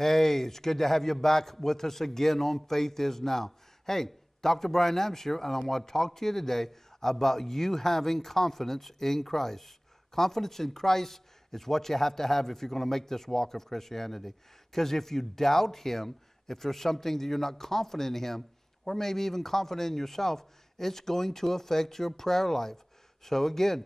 Hey, it's good to have you back with us again on Faith Is Now. Hey, Dr. Brian Adams here, and I want to talk to you today about you having confidence in Christ. Confidence in Christ is what you have to have if you're going to make this walk of Christianity. Because if you doubt Him, if there's something that you're not confident in Him, or maybe even confident in yourself, it's going to affect your prayer life. So, again,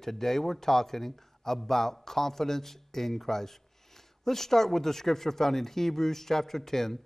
today we're talking about confidence in Christ. Let's start with the scripture found in Hebrews chapter 10,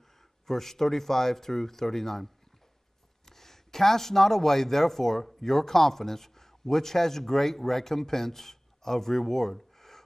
verse 35 through 39. Cast not away, therefore, your confidence, which has great recompense of reward.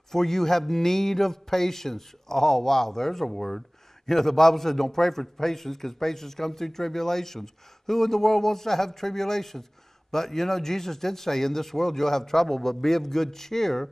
For you have need of patience. Oh, wow, there's a word. You know, the Bible says don't pray for patience because patience comes through tribulations. Who in the world wants to have tribulations? But, you know, Jesus did say, in this world you'll have trouble, but be of good cheer.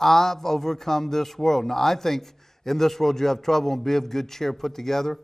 I've overcome this world. Now, I think in this world you have trouble and be of good cheer put together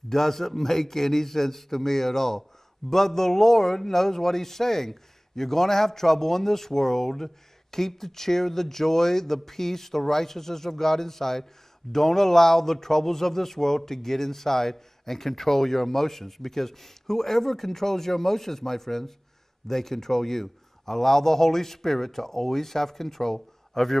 doesn't make any sense to me at all. But the Lord knows what He's saying. You're going to have trouble in this world. Keep the cheer, the joy, the peace, the righteousness of God inside. Don't allow the troubles of this world to get inside and control your emotions because whoever controls your emotions, my friends, they control you. Allow the Holy Spirit to always have control of your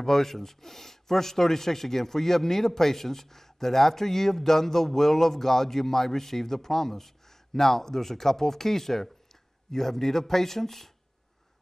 emotions. Verse 36 again For you have need of patience, that after ye have done the will of God, you might receive the promise. Now, there's a couple of keys there. You have need of patience,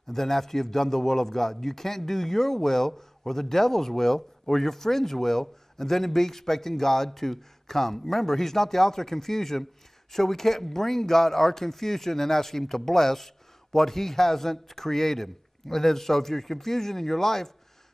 and then after you've done the will of God. You can't do your will or the devil's will or your friend's will and then be expecting God to come. Remember, He's not the author of confusion, so we can't bring God our confusion and ask Him to bless what He hasn't created. And then, so if you're confusion in your life,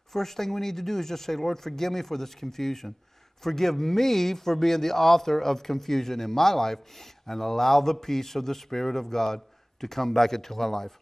first thing we need to do is just say, Lord, forgive me for this confusion. Forgive me for being the author of confusion in my life and allow the peace of the Spirit of God to come back into my life.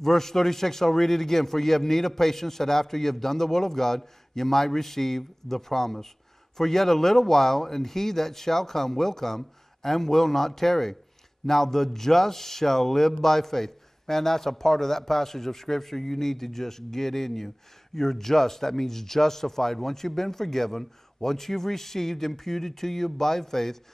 Verse 36, I'll read it again. For you have need of patience that after you have done the will of God, you might receive the promise. For yet a little while, and he that shall come will come and will not tarry. Now the just shall live by faith. Man, that's a part of that passage of Scripture you need to just get in you. You're just. That means justified. Once you've been forgiven, once you've received, imputed to you by faith,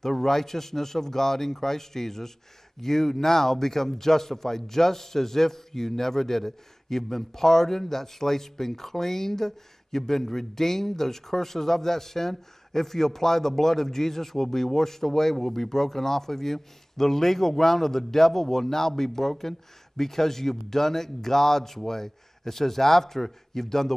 the righteousness of God in Christ Jesus, you now become justified, just as if you never did it. You've been pardoned, that slate's been cleaned, you've been redeemed, those curses of that sin. If you apply the blood of Jesus, will be washed away, will be broken off of you. The legal ground of the devil will now be broken because you've done it God's way. It says, after you've done the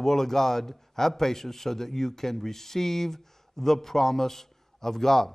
will of God, have patience so that you can receive the promise of God.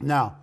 Now,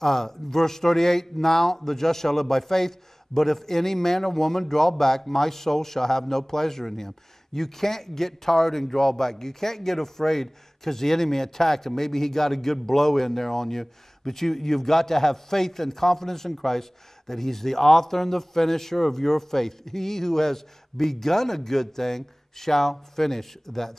uh, verse 38 Now the just shall live by faith, but if any man or woman draw back, my soul shall have no pleasure in him. You can't get tired and draw back. You can't get afraid because the enemy attacked and maybe he got a good blow in there on you. But you, you've got to have faith and confidence in Christ that he's the author and the finisher of your faith. He who has begun a good thing shall finish that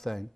thing.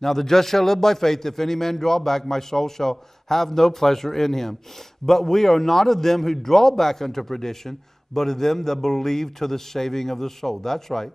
Now the just shall live by faith. If any man draw back, my soul shall have no pleasure in him. But we are not of them who draw back unto perdition, but of them that believe to the saving of the soul. That's right.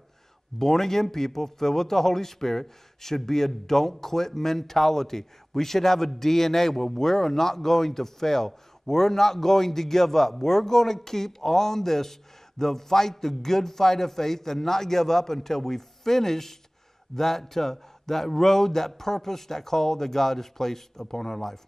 Born again people filled with the Holy Spirit should be a don't quit mentality. We should have a DNA where we're not going to fail. We're not going to give up. We're going to keep on this, the fight, the good fight of faith, and not give up until we've finished that, uh, that road, that purpose, that call that God has placed upon our life.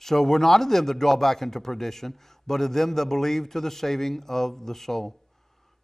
So we're not of them that draw back into perdition, but of them that believe to the saving of the soul.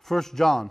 1 John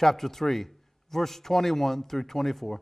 chapter 3, verse 21 through 24.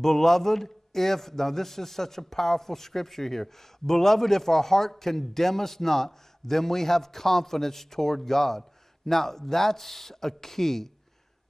Beloved, if, now this is such a powerful scripture here. Beloved, if our heart condemn us not, then we have confidence toward God. Now, that's a key.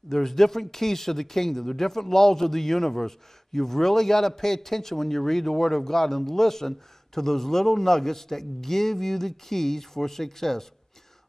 There's different keys to the kingdom, there are different laws of the universe. You've really got to pay attention when you read the Word of God and listen to those little nuggets that give you the keys for success.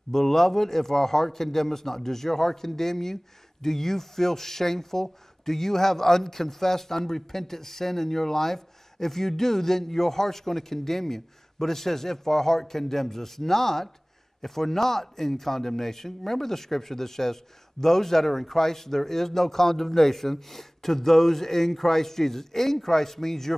Beloved, if our heart condemn us not, does your heart condemn you? Do you feel shameful? Do you have unconfessed, unrepentant sin in your life? If you do, then your heart's going to condemn you. But it says, if our heart condemns us not, if we're not in condemnation, remember the scripture that says, those that are in Christ, there is no condemnation to those in Christ Jesus. In Christ means you're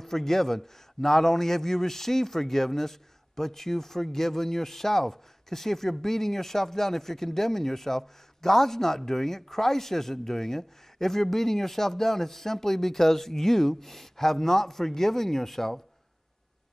forgiven. Not only have you received forgiveness, but you've forgiven yourself. Because, see, if you're beating yourself down, if you're condemning yourself, God's not doing it, Christ isn't doing it. If you're beating yourself down, it's simply because you have not forgiven yourself.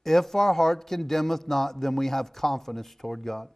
If our heart condemneth not, then we have confidence toward God.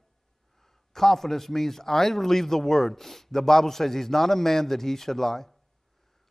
Confidence means I believe the word. The Bible says he's not a man that he should lie.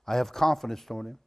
I have confidence toward him.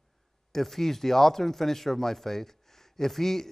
If he's the author and finisher of my faith, if he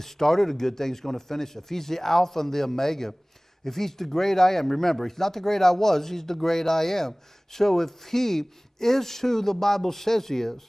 started a good thing, he's going to finish it. If he's the Alpha and the Omega, if he's the great I am, remember, he's not the great I was, he's the great I am. So if he is who the Bible says he is,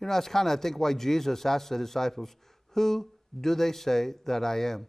you know, that's kind of, I think, why Jesus asked the disciples, Who do they say that I am?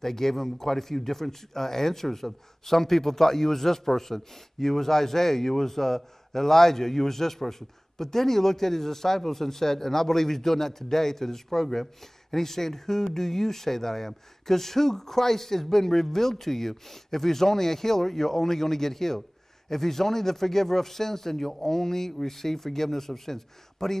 They gave him quite a few different uh, answers. Of some people thought you was this person, you was Isaiah, you was uh, Elijah, you was this person. But then he looked at his disciples and said, and I believe he's doing that today through this program, and he's saying, Who do you say that I am? Because who Christ has been revealed to you. If he's only a healer, you're only going to get healed. If he's only the forgiver of sins, then you'll only receive forgiveness of sins. But he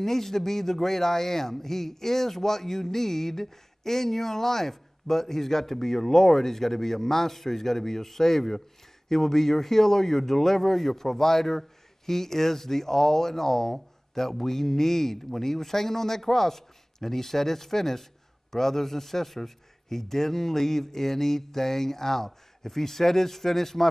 needs to be the great I am. He is what you need in your life. But he's got to be your Lord, he's got to be your master, he's got to be your Savior. He will be your healer, your deliverer, your provider. He is the all in all that we need. When he was hanging on that cross and he said, It's finished, brothers and sisters, he didn't leave anything out. If he said it's finished, my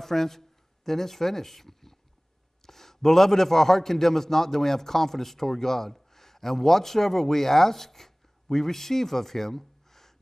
friends, then it's finished. Beloved, if our heart condemneth not, then we have confidence toward God. And whatsoever we ask, we receive of him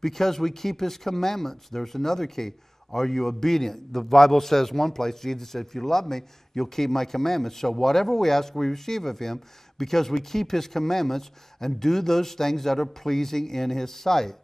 because we keep his commandments. There's another key. Are you obedient? The Bible says one place, Jesus said, If you love me, you'll keep my commandments. So whatever we ask, we receive of him because we keep his commandments and do those things that are pleasing in his sight.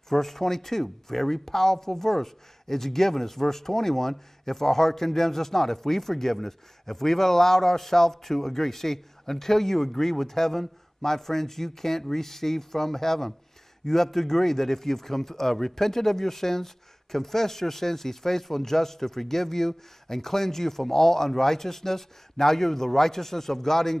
Verse 22, very powerful verse. It's given us. Verse 21, if our heart condemns us not, if we've forgiven us, if we've allowed ourselves to agree. See, until you agree with heaven, my friends, you can't receive from heaven. You have to agree that if you've uh, repented of your sins, confessed your sins, He's faithful and just to forgive you and cleanse you from all unrighteousness. Now you're the righteousness of God in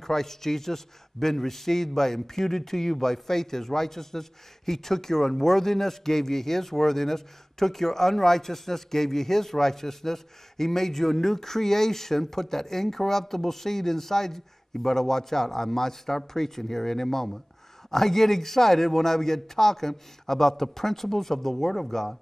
Christ Jesus, been received by, imputed to you by faith, His righteousness. He took your unworthiness, gave you His worthiness, took your unrighteousness, gave you His righteousness. He made you a new creation, put that incorruptible seed inside. You. You better watch out. I might start preaching here any moment. I get excited when I get talking about the principles of the Word of God,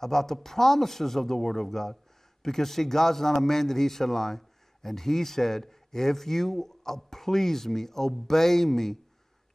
about the promises of the Word of God. Because, see, God's not a man that he should lie. And he said, If you uh, please me, obey me,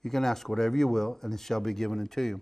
you can ask whatever you will, and it shall be given unto you.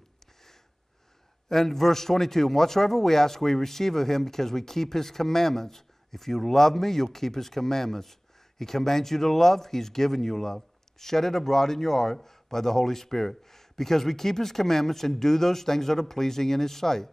And verse 22 And whatsoever we ask, we receive of him because we keep his commandments. If you love me, you'll keep his commandments. He commands you to love, he's given you love. Shed it abroad in your heart by the Holy Spirit. Because we keep His commandments and do those things that are pleasing in His sight.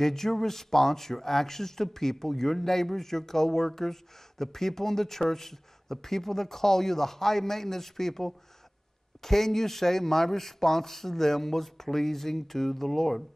Did your response, your actions to people, your neighbors, your coworkers, the people in the church, the people that call you, the high maintenance people, can you say my response to them was pleasing to the Lord?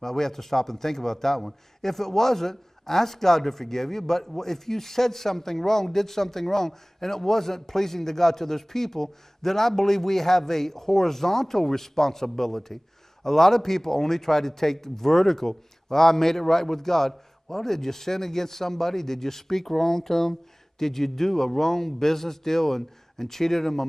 Well, we have to stop and think about that one. If it wasn't, ask God to forgive you. But if you said something wrong, did something wrong, and it wasn't pleasing to God to those people, then I believe we have a horizontal responsibility. A lot of people only try to take vertical. Well, I made it right with God. Well, did you sin against somebody? Did you speak wrong to them? Did you do a wrong business deal and, and cheated them of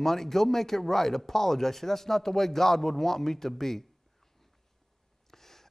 money? Go make it right. Apologize. Say, that's not the way God would want me to be.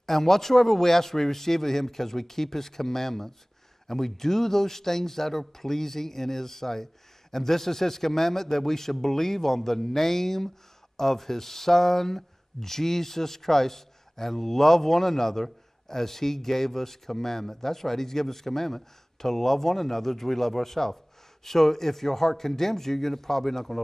And whatsoever we ask, we receive of him because we keep his commandments. And we do those things that are pleasing in his sight. And this is his commandment that we should believe on the name of his Son, Jesus Christ, and love one another as he gave us commandment. That's right, he's given us commandment to love one another as we love ourselves. So if your heart condemns you, you're probably not going to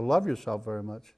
love yourself very much.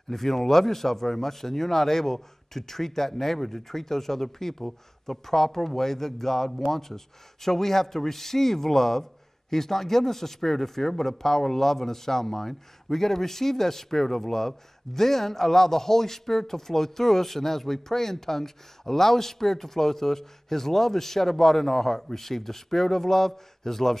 And if you don't love yourself very much, then you're not able to treat that neighbor, to treat those other people the proper way that God wants us. So we have to receive love. He's not given us a spirit of fear, but a power, of love, and a sound mind. We got to receive that spirit of love, then allow the Holy Spirit to flow through us. And as we pray in tongues, allow His Spirit to flow through us. His love is shed abroad in our heart. Receive the spirit of love, His love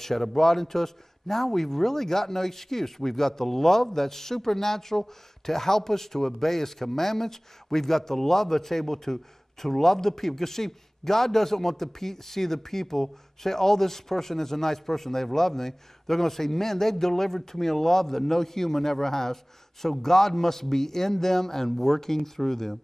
shed abroad into us. now we've really got no excuse. We've got the love that's supernatural to help us to obey His commandments. We've got the love that's able to, to love the people. Because, see, God doesn't want to pe- see the people say, oh, this person is a nice person. They've loved me. They're going to say, man, they've delivered to me a love that no human ever has. So God must be in them and working through them.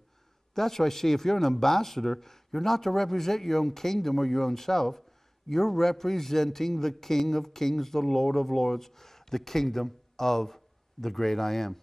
That's why I see if you're an ambassador, you're not to represent your own kingdom or your own self. You're representing the King of Kings, the Lord of Lords, the kingdom of the great I am.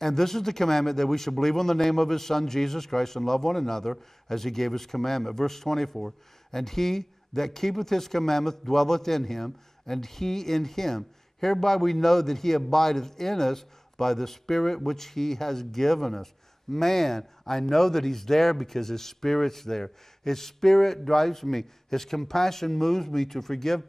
And this is the commandment that we should believe on the name of his Son, Jesus Christ, and love one another as he gave his commandment. Verse 24 And he that keepeth his commandment dwelleth in him, and he in him. Hereby we know that he abideth in us by the Spirit which he has given us. Man, I know that he's there because his Spirit's there. His Spirit drives me. His compassion moves me to forgive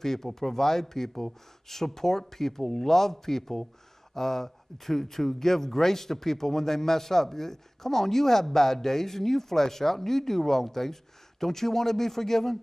people, provide people, support people, love people uh, to, to give grace to people when they mess up. Come on, you have bad days and you flesh out and you do wrong things. Don't you want to be forgiven?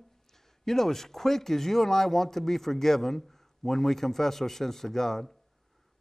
You know, as quick as you and I want to be forgiven when we confess our sins to God,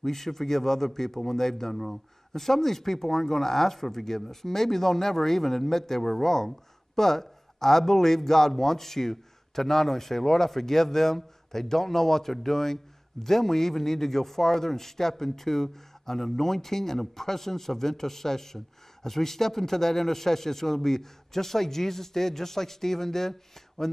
we should forgive other people when they've done wrong. And some of these people aren't going to ask for forgiveness. Maybe they'll never even admit they were wrong. But I believe God wants you to not only say, Lord, I forgive them, they don't know what they're doing then we even need to go farther and step into an anointing and a presence of intercession. As we step into that intercession, it's going to be just like Jesus did, just like Stephen did. When,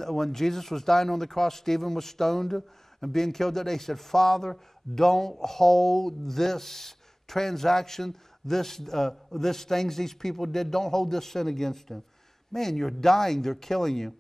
when Jesus was dying on the cross, Stephen was stoned and being killed that day. He said, Father, don't hold this transaction, this, uh, this things these people did, don't hold this sin against them. Man, you're dying, they're killing you,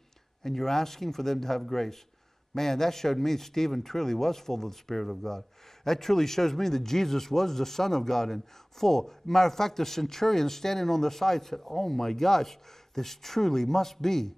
and you're asking for them to have grace. Man, that showed me Stephen truly was full of the Spirit of God. That truly shows me that Jesus was the Son of God and full. Matter of fact, the centurion standing on the side said, Oh my gosh, this truly must be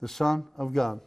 the Son of God.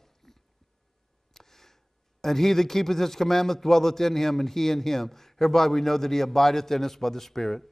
And he that keepeth his commandments dwelleth in him, and he in him. Hereby we know that he abideth in us by the Spirit,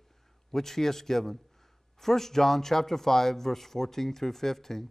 which he has given. 1 John chapter 5, verse 14 through 15.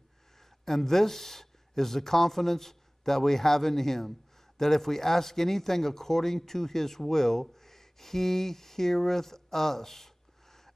And this is the confidence that we have in him, that if we ask anything according to his will, he heareth us.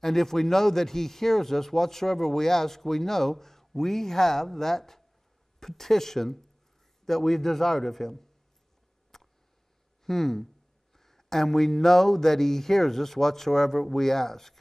And if we know that he hears us, whatsoever we ask, we know we have that petition that we desired of him. Hmm. And we know that he hears us whatsoever we ask.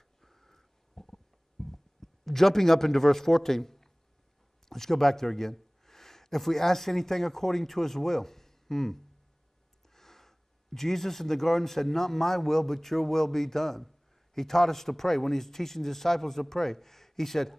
Jumping up into verse 14. Let's go back there again. If we ask anything according to his will. Hmm. Jesus in the garden said, Not my will, but your will be done. He taught us to pray when he's teaching disciples to pray. He said,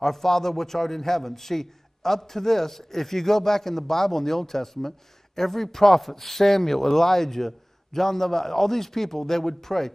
Our Father which art in heaven. See, up to this, if you go back in the Bible in the Old Testament, every prophet, Samuel, Elijah, John the all these people, they would pray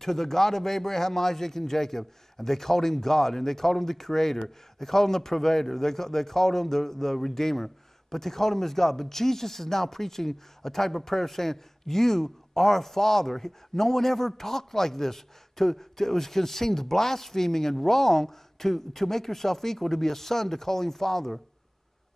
to the God of Abraham, Isaac, and Jacob. And they called him God, and they called him the Creator. They called him the Provider. They, they called him the, the Redeemer. But they called him as God. But Jesus is now preaching a type of prayer saying, You are Father. No one ever talked like this. To, to, it was seemed blaspheming and wrong to, to make yourself equal, to be a son, to call him Father.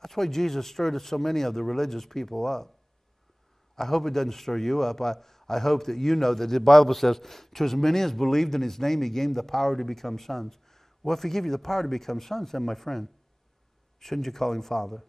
That's why Jesus stirred so many of the religious people up. I hope it doesn't stir you up. I, I hope that you know that the Bible says, to as many as believed in his name, he gave the power to become sons. Well, if he gave you the power to become sons, then, my friend, shouldn't you call him father?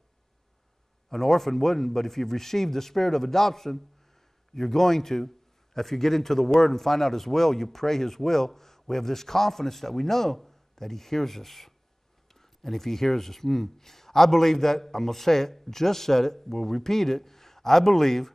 An orphan wouldn't, but if you've received the spirit of adoption, you're going to. If you get into the Word and find out His will, you pray His will. We have this confidence that we know that He hears us. And if He hears us, mm, I believe that, I'm going to say it, just said it, we'll repeat it. I believe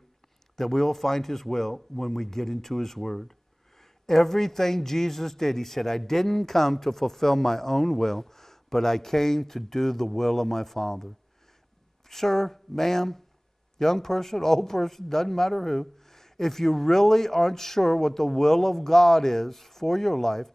that we will find His will when we get into His Word. Everything Jesus did, He said, I didn't come to fulfill my own will, but I came to do the will of my Father. Sir, ma'am, young person, old person, doesn't matter who, if you really aren't sure what the will of God is for your life,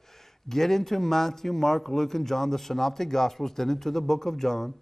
get into Matthew, Mark, Luke, and John, the Synoptic Gospels, then into the book of John,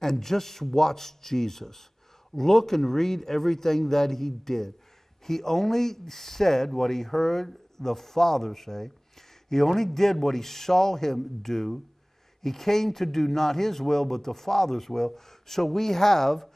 and just watch Jesus. Look and read everything that he did. He only said what he heard the Father say. He only did what he saw him do. He came to do not his will, but the Father's will. So we have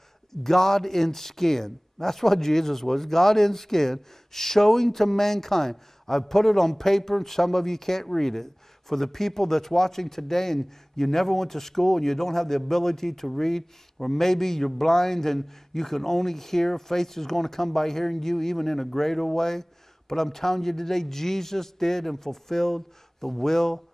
God in skin. That's what Jesus was God in skin, showing to mankind. I've put it on paper, and some of you can't read it. For the people that's watching today and you never went to school and you don't have the ability to read, or maybe you're blind and you can only hear, faith is going to come by hearing you, even in a greater way. But I'm telling you today, Jesus did and fulfilled the will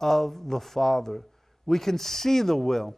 of the Father. We can see the will.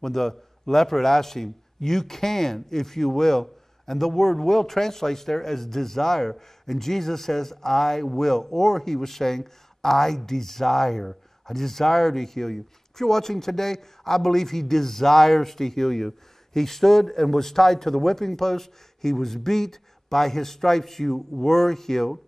When the leper asked him, You can, if you will. And the word will translates there as desire. And Jesus says, I will. Or he was saying, I desire. I desire to heal you. If you're watching today, I believe he desires to heal you. He stood and was tied to the whipping post. He was beat. By his stripes you were healed.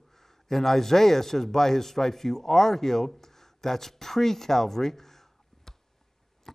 And Isaiah says, By his stripes you are healed. That's pre Calvary.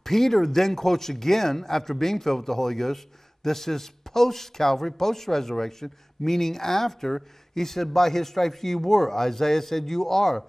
Peter then quotes again after being filled with the Holy Ghost. This is post Calvary, post resurrection, meaning after. He said, By his stripes you were. Isaiah said, You are.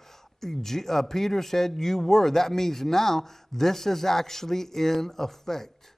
Uh, Peter said, You were. That means now this is actually in effect.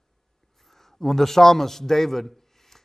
When the psalmist David,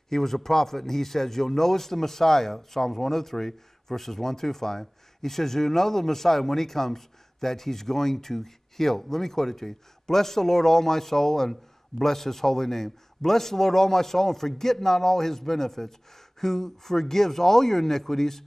he was a prophet, and he says, You'll know it's the Messiah, Psalms 103, verses 1 through 5. He says, You'll know the Messiah when he comes that he's going to heal. Let me quote it to you. Bless the Lord, all my soul, and bless his holy name. Bless the Lord, all my soul, and forget not all his benefits, who forgives all your iniquities,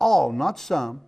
all, not some.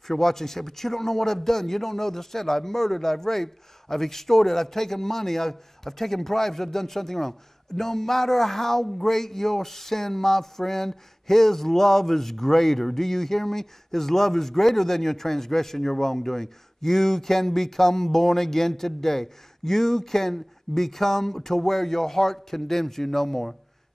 If you're watching, say, but you don't know what I've done. You don't know the sin. I've murdered, I've raped, I've extorted, I've taken money, I've, I've taken bribes, I've done something wrong. No matter how great your sin, my friend, his love is greater. Do you hear me? His love is greater than your transgression, your wrongdoing. You can become born again today. You can become to where your heart condemns you no more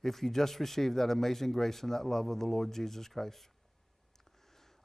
if you just receive that amazing grace and that love of the Lord Jesus Christ.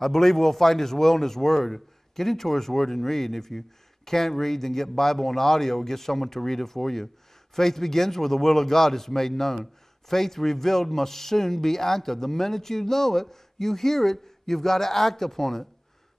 I believe we'll find His will in His Word. Get into His Word and read. And if you can't read, then get Bible and audio or get someone to read it for you. Faith begins where the will of God is made known. Faith revealed must soon be active. The minute you know it, you hear it, you've got to act upon it.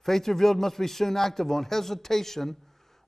Faith revealed must be soon active on. Hesitation,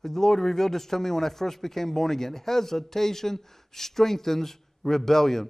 the Lord revealed this to me when I first became born again. Hesitation strengthens rebellion.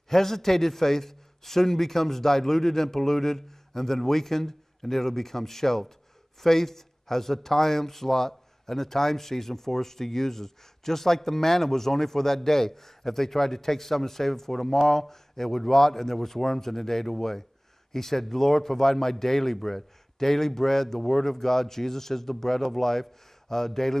Hesitated faith soon becomes diluted and polluted and then weakened, and it'll become shelved. Faith has a time slot and a time season for us to use it. Just like the manna was only for that day. If they tried to take some and save it for tomorrow, it would rot and there was worms and it ate away. He said, Lord, provide my daily bread. Daily bread, the Word of God. Jesus is the bread of life. Uh, daily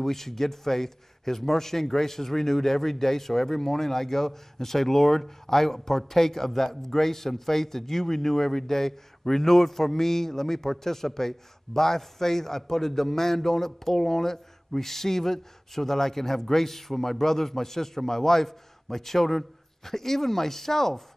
we should get faith. His mercy and grace is renewed every day. So every morning I go and say, Lord, I partake of that grace and faith that you renew every day. Renew it for me. Let me participate. By faith, I put a demand on it, pull on it, receive it, so that I can have grace for my brothers, my sister, my wife, my children, even myself.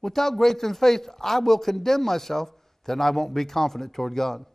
Without grace and faith, I will condemn myself, then I won't be confident toward God.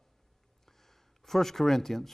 1 Corinthians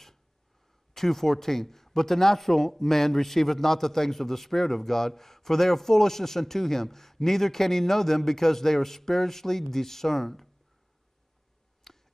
2:14 But the natural man receiveth not the things of the spirit of God for they are foolishness unto him. Neither can he know them because they are spiritually discerned.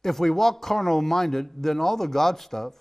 If we walk carnal minded then all the God stuff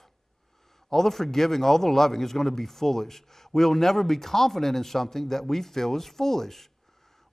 all the forgiving all the loving is going to be foolish. We'll never be confident in something that we feel is foolish.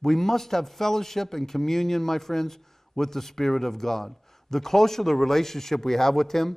We must have fellowship and communion, my friends, with the Spirit of God. The closer the relationship we have with Him,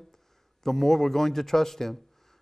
the more we're going to trust Him.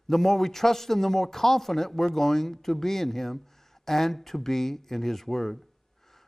The more we trust Him, the more confident we're going to be in Him and to be in His Word.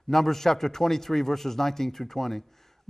Numbers chapter 23, verses 19 through 20.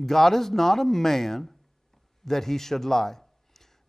God is not a man that he should lie,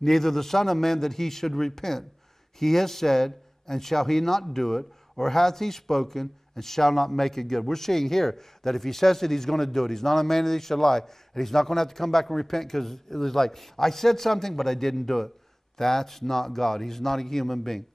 neither the Son of Man that he should repent. He has said, and shall he not do it? Or hath he spoken, and shall not make it good. We're seeing here that if he says it, he's going to do it. He's not a man that he should lie. And he's not going to have to come back and repent because it was like, I said something, but I didn't do it. That's not God. He's not a human being.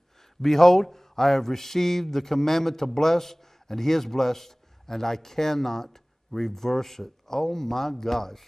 Behold, I have received the commandment to bless, and he is blessed, and I cannot reverse it. Oh my gosh.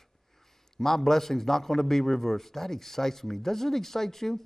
My blessing's not going to be reversed. That excites me. Does it excite you?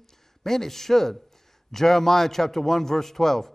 Man, it should. Jeremiah chapter 1, verse 12.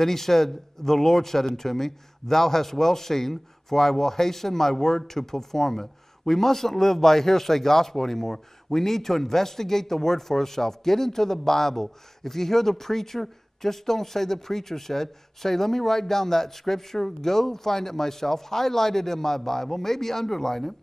Then he said, The Lord said unto me, Thou hast well seen, for I will hasten my word to perform it. We mustn't live by hearsay gospel anymore. We need to investigate the word for ourselves. Get into the Bible. If you hear the preacher, Just don't say the preacher said. Say, let me write down that scripture, go find it myself, highlight it in my Bible, maybe underline it,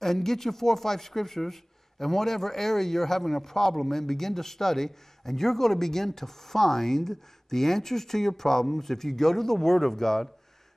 and get you four or five scriptures in whatever area you're having a problem in, begin to study, and you're going to begin to find the answers to your problems if you go to the Word of God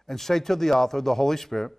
and say to the author, the Holy Spirit,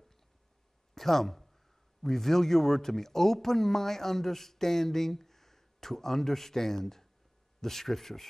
Come, reveal your word to me. Open my understanding to understand the scriptures.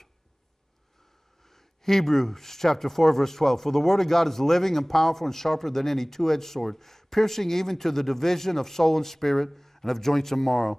Hebrews chapter 4, verse 12. For the word of God is living and powerful and sharper than any two edged sword, piercing even to the division of soul and spirit and of joints and marrow,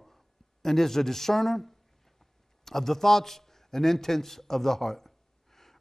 and is a discerner of the thoughts and intents of the heart.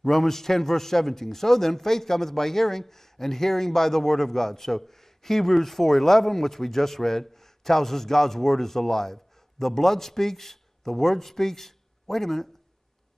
Romans 10, verse 17. So then, faith cometh by hearing, and hearing by the word of God. So Hebrews 4:11, which we just read, tells us God's word is alive. The blood speaks, the word speaks. Wait a minute.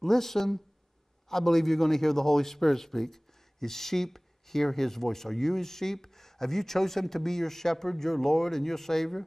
Listen. I believe you're going to hear the Holy Spirit speak. His sheep hear his voice. Are you his sheep? Have you chosen him to be your shepherd, your Lord, and your Savior?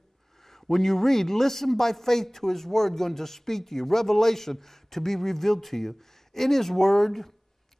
When you read, listen by faith to his word going to speak to you, revelation to be revealed to you. In his word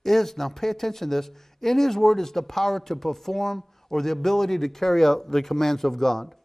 is, now pay attention to this, in his word is the power to perform or the ability to carry out the commands of God.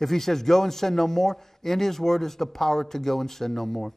If he says, Go and sin no more, in his word is the power to go and sin no more.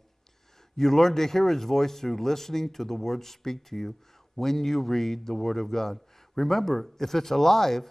You learn to hear his voice through listening to the word speak to you when you read the word of God. Remember, if it's alive,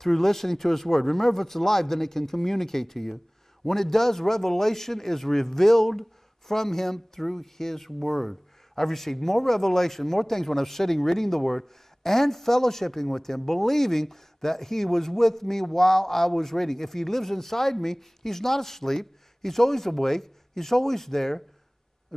through listening to his word. Remember, if it's alive, then it can communicate to you. When it does, revelation is revealed from him through his word. I've received more revelation, more things when I'm sitting reading the word and fellowshipping with him, believing that he was with me while I was reading. If he lives inside me, he's not asleep. He's always awake. He's always there.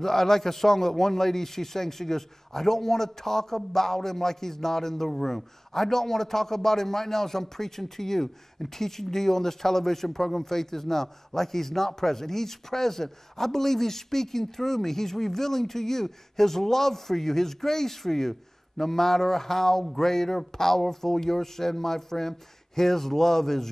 I like a song that one lady she sang. She goes, "I don't want to talk about him like he's not in the room. I don't want to talk about him right now as I'm preaching to you and teaching to you on this television program, Faith is Now, like he's not present. He's present. I believe he's speaking through me. He's revealing to you his love for you, his grace for you. No matter how great or powerful your sin, my friend, His love is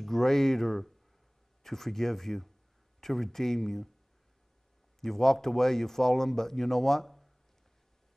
greater to forgive you, to redeem you. You've walked away, you've fallen, but you know what?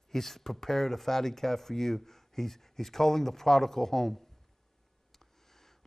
He's prepared a fatty calf for you. He's, he's calling the prodigal home.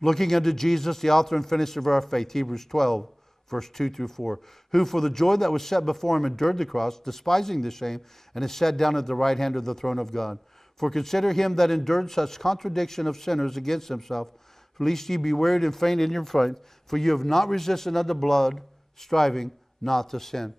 Looking unto Jesus, the author and finisher of our faith, Hebrews 12, verse 2 through 4, who for the joy that was set before him endured the cross, despising the shame, and is set down at the right hand of the throne of God. For consider him that endured such contradiction of sinners against himself, lest ye be wearied and faint in your faith, for you have not resisted unto blood, striving not to sin.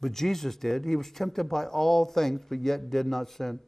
But Jesus did. He was tempted by all things, but yet did not sin.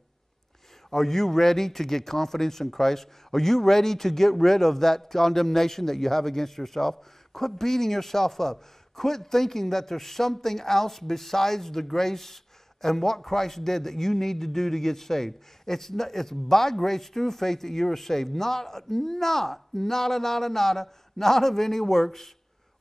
Are you ready to get confidence in Christ? Are you ready to get rid of that condemnation that you have against yourself? Quit beating yourself up. Quit thinking that there's something else besides the grace and what Christ did that you need to do to get saved. It's, not, it's by grace through faith that you are saved. Not, not, nada, nada, nada, not of any works,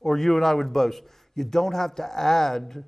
or you and I would boast. You don't have to add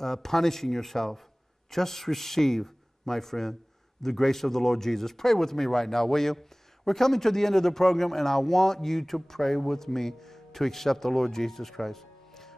uh, punishing yourself. Just receive, my friend, the grace of the Lord Jesus. Pray with me right now, will you? We're coming to the end of the program, and I want you to pray with me to accept the Lord Jesus Christ.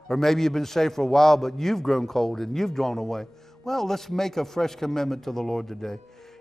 Or maybe you've been saved for a while, but you've grown cold and you've drawn away. Well, let's make a fresh commitment to the Lord today,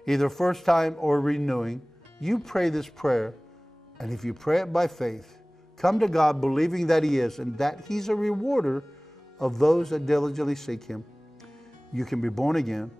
either first time or renewing. You pray this prayer, and if you pray it by faith, come to God believing that He is and that He's a rewarder of those that diligently seek Him. You can be born again,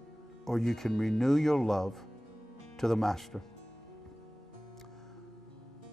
or you can renew your love to the Master.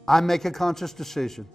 I make a conscious decision.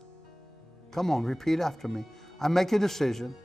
Come on, repeat after me. I make a decision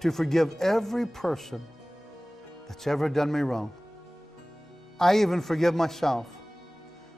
to forgive every person that's ever done me wrong. I even forgive myself.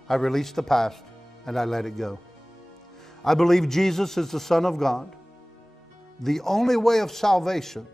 I release the past and I let it go. I believe Jesus is the Son of God, the only way of salvation,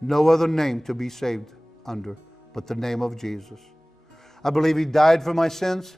no other name to be saved under but the name of Jesus. I believe He died for my sins.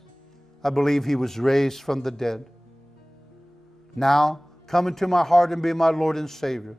I believe He was raised from the dead. Now, come into my heart and be my Lord and Savior.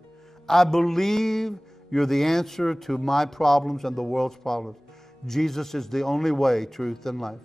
I believe you're the answer to my problems and the world's problems. Jesus is the only way, truth, and life.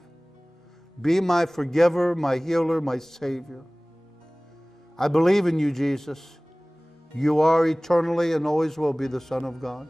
Be my forgiver, my healer, my Savior. I believe in you, Jesus. You are eternally and always will be the Son of God.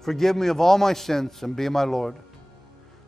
Forgive me of all my sins and be my Lord.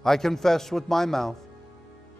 I confess with my mouth,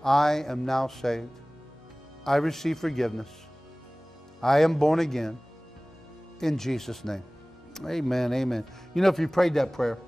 I am now saved. I receive forgiveness. I am born again. In Jesus' name. Amen. Amen. You know, if you prayed that prayer,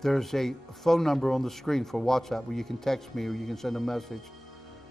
there's a phone number on the screen for WhatsApp where you can text me or you can send a message.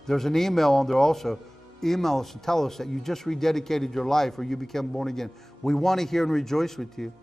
There's an email on there also. Email us and tell us that you just rededicated your life or you became born again. We want to hear and rejoice with you.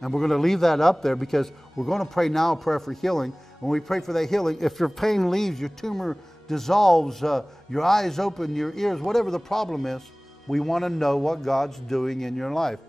And we're going to leave that up there because we're going to pray now a prayer for healing. When we pray for that healing, if your pain leaves, your tumor dissolves, uh, your eyes open, your ears, whatever the problem is, we want to know what God's doing in your life.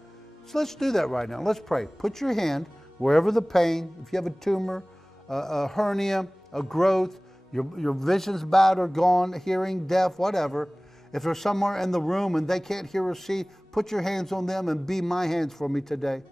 So let's do that right now. Let's pray. Put your hand wherever the pain, if you have a tumor, a, a hernia, a growth, your, your vision's bad or gone, hearing, deaf, whatever. If they're somewhere in the room and they can't hear or see, put your hands on them and be my hands for me today.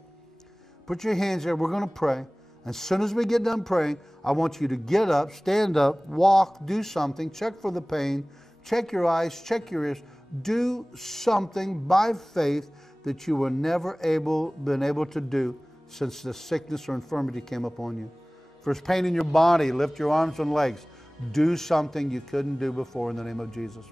Put your hands there. We're going to pray. As soon as we get done praying, I want you to get up, stand up, walk, do something, check for the pain, check your eyes, check your ears. Do something by faith that you were never able been able to do since the sickness or infirmity came upon you. If there's pain in your body, lift your arms and legs. Do something you couldn't do before in the name of Jesus.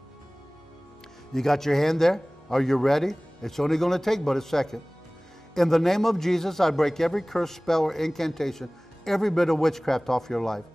You got your hand there? Are you ready? It's only going to take but a second. In the name of Jesus, I break every curse, spell, or incantation, every bit of witchcraft off your life.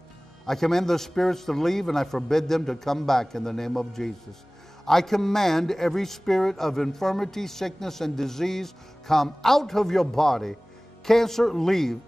I command those spirits to leave and I forbid them to come back in the name of Jesus. I command every spirit of infirmity, sickness, and disease come out of your body. Cancer, leave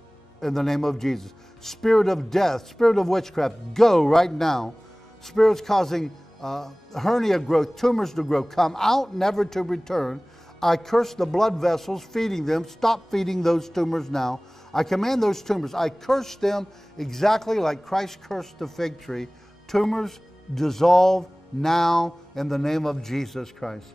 in the name of Jesus. Spirit of death, spirit of witchcraft, go right now. Spirits causing uh, hernia growth, tumors to grow, come out, never to return. I curse the blood vessels feeding them. Stop feeding those tumors now. I command those tumors. I curse them exactly like Christ cursed the fig tree. Tumors dissolve now in the name of Jesus Christ.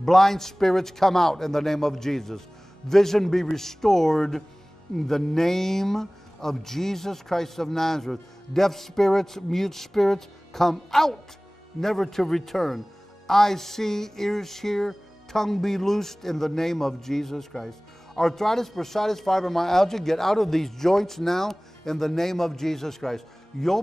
Blind spirits come out in the name of Jesus. Vision be restored in the name of Jesus Christ of Nazareth. Deaf spirits, mute spirits come out, never to return. Eyes see, ears hear, tongue be loosed in the name of Jesus Christ. Arthritis, bursitis, fibromyalgia, get out of these joints now in the name of Jesus Christ. Your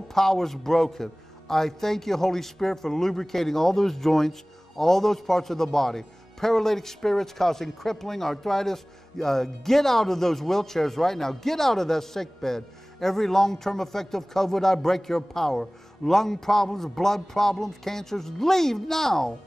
power is broken. I thank you, Holy Spirit, for lubricating all those joints, all those parts of the body. Paralytic spirits causing crippling, arthritis, uh, get out of those wheelchairs right now. Get out of that sick bed. Every long term effect of COVID, I break your power. Lung problems, blood problems, cancers, leave now.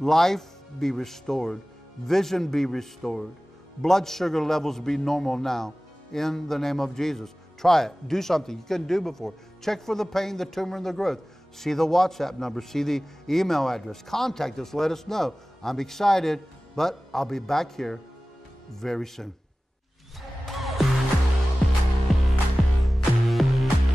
Life be restored, vision be restored, blood sugar levels be normal now in the name of Jesus. Try it. Do something you couldn't do before. Check for the pain, the tumor, and the growth. See the WhatsApp number, see the email address. Contact us, let us know. I'm excited, but I'll be back here very soon.